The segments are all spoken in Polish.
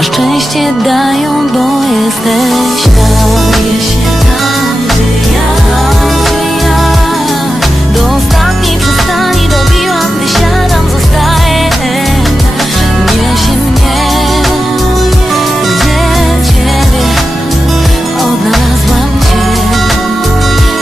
A szczęście dają, bo jesteś tam. Czuję się tam, gdzie Do ostatniej przystani dobiłam Wysiadam, zostaję. Niesie mnie Gdzie Ciebie Odnalazłam Cię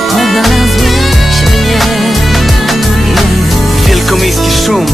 Odnalazłeś mnie. Wielkomiejski szum,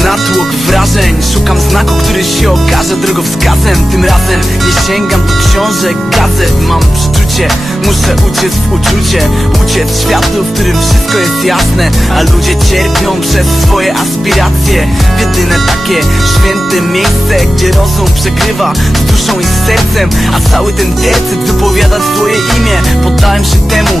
natłok wrażeń. Szukam znaku, który się okaże drogowskazem. Tym razem nie sięgam do książek, gazet. Mam przeczucie, muszę uciec w uczucie. Uciec światu, w którym wszystko jest jasne. A ludzie cierpią przez swoje aspiracje. W jedyne takie święte miejsce Gdzie rozum przegrywa z duszą i z sercem. A cały ten tercyt wypowiada swoje imię. Poddałem się temu,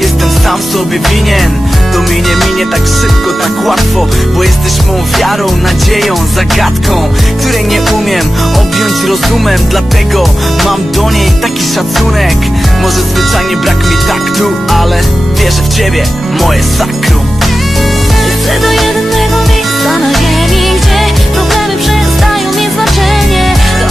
jestem sam sobie winien. To minie, minie tak szybko, tak łatwo Bo jesteś wiarą, nadzieją, zagadką Której nie umiem objąć rozumem. Dlatego mam do niej taki szacunek. Może zwyczajnie brak mi taktu, ale wierzę w ciebie, moje sakrum. Do jedynego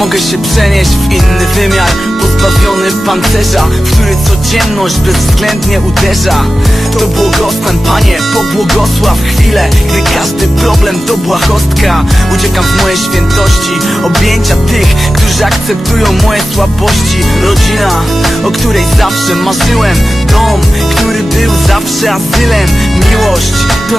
mogę się przenieść w inny wymiar. Pozbawiony pancerza, w który codzienność bezwzględnie uderza. To błogostan, Panie, pobłogosław chwilę Gdy każdy problem to błahostka. Uciekam w moje świętości, objęcia tych, którzy akceptują moje słabości. Rodzina, o której zawsze marzyłem. Dom, który był zawsze azylem. Miłość to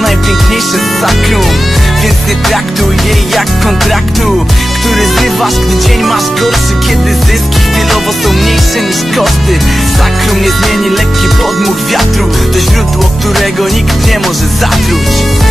najpiękniejsze sakrum Więc nie traktuj jej jak kontraktu Który zrywasz, gdy dzień masz gorszy Kiedy zyski chwilowo są mniejsze niż koszty. Sakrum nie zmieni lekki podmuch wiatru To źródło, którego nikt nie może zatruć